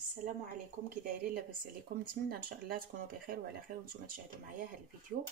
السلام عليكم. كي دايرين لاباس عليكم. نتمنى إن شاء الله تكونوا بخير وعلى خير وأنتم تشاهدوا معايا هذا الفيديو.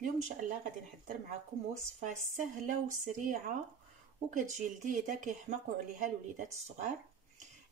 اليوم إن شاء الله غادي نحضر معكم وصفة سهلة وسريعة وكتجي لذيذة كيحمقوا عليها الوليدات الصغار.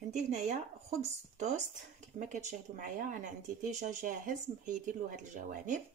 عندي هنايا خبز توست كما كتشاهدوا معايا أنا عندي ديجا جاهز محيدين له هاد الجوانب.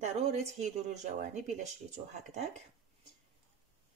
ضروري تحيدوا له الجوانب إلا شريتوه هكذاك.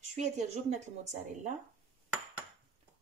شوية ديال جبنة الموتزاريلا.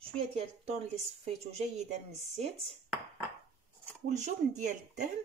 شوية ديال الطون اللي صفيته جيدا من الزيت والجبن ديال الدهن.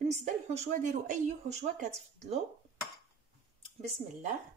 بالنسبة للحشوة ديروا أي حشوة كتفضلوا بسم الله.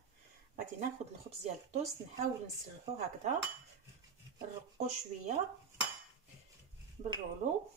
غادي ناخذ الخبز ديال الطوست نحاول نسرحو هكذا. نرقو شوية. بالرولو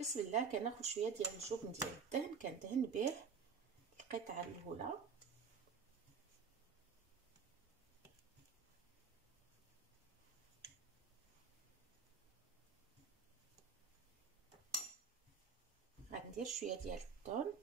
بسم الله. كناخذ شوية ديال الجبن ديال الدهن. كندهن به. القطعه الأولى. غندير شوية ديال الثوم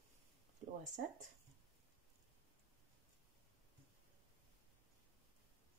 في الوسط.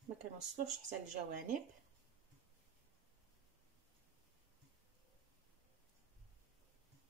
ما كنوصلوش حتى الجوانب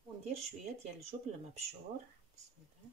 وندير شوية ديال الجبن المبشور. بسم الله.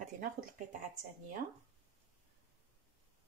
غادي ناخذ القطعة الثانية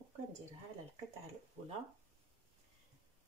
وكنديرها على القطعة الأولى.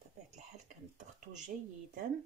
بطبيعة الحال كنضغطو جيدا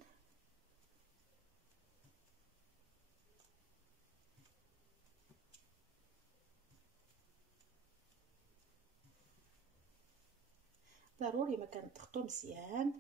ضروري ما كنضغطو مزيان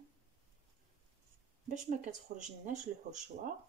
باش ما كتخرج لناش الحشوه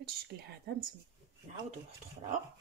بهذا الشكل هذا نعاود واحدة أخرى.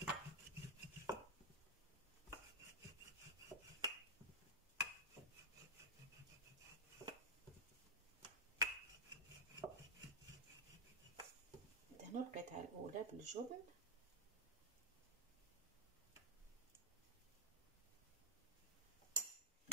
ندهنو القطعه الاولى بالجبن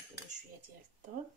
نديرو شوية ديال الثوم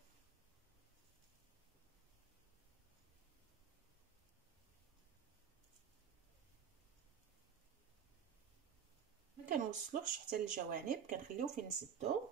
ما كنوصلوش حتى للجوانب كنخليو فين نسدو.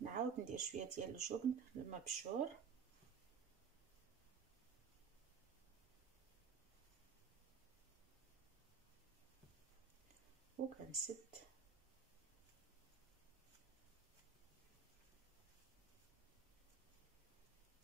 نعاود ندير شوية ديال الجبن المبشور وكنسد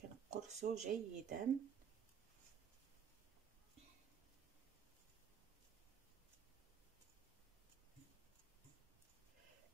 كنقرصو جيدا.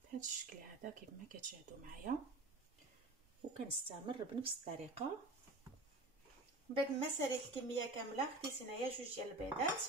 بهذا الشكل هذا كما كتشاهدوا معايا. وكنستمر بنفس الطريقة. بعد ما ساليت الكمية كاملة خديت هنايا جوج ديال البيضات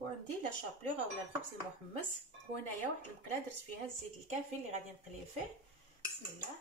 وعندي لا شابلوغ اولا الخبز المحمص. وهنايا واحد المقله درت فيها الزيت الكافي اللي غادي نقليه فيه. بسم الله.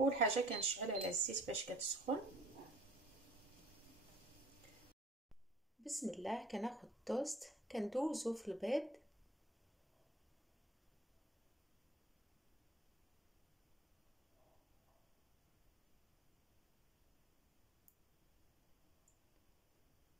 أول حاجة كنشعل على الزيت باش كتسخن. بسم الله كناخذ التوست كندوزو في البيض.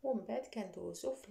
ومن بعد كندوزو في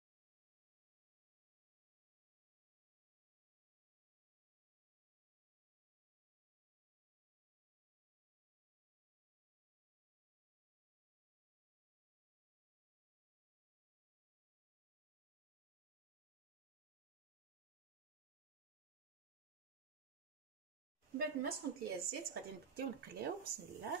شابلور بعد ما سخنت ليا الزيت غادي نبداو نقليو بسم الله.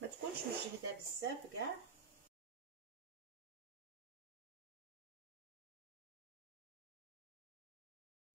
ما تكونش مجهدة بزاف كاع.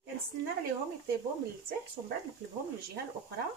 كنستنى عليهم يطيبوا من التحت ومن بعد نقلبهم للجهة الأخرى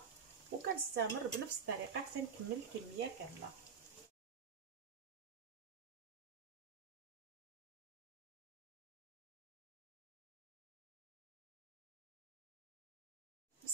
وكنستمر بنفس الطريقة حتى نكمل الكميه كاملة.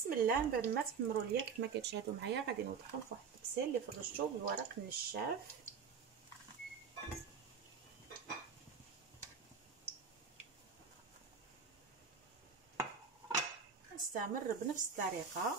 بسم الله من بعد ما تحمروا ليا كما كتشاهدوا معايا غادي نوضعهم في واحد الطبسيل اللي فرشته بالورق النشاف نستمر بنفس الطريقة.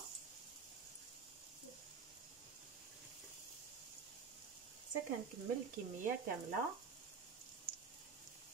حتى كنكمل الكمية كاملة.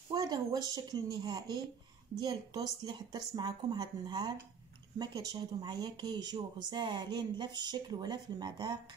وهذا هو الشكل النهائي ديال الطوست اللي حضرت معكم هذا النهار. كما كتشاهدوا معايا كيجيو غزالين لا في الشكل ولا في المذاق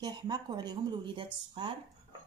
كيحماقوا عليهم الوليدات الصغار.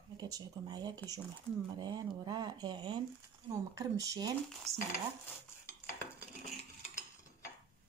كما كتشاهدوا معايا كيجيو محمرين ورائعين ومقرمشين بسم الله.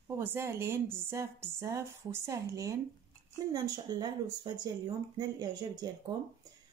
وغزالين بزاف بزاف وسهلين نتمنى إن شاء الله الوصفة ديال اليوم تنال الإعجاب ديالكم.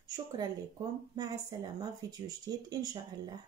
شكرا لكم. مع السلامة فيديو جديد إن شاء الله.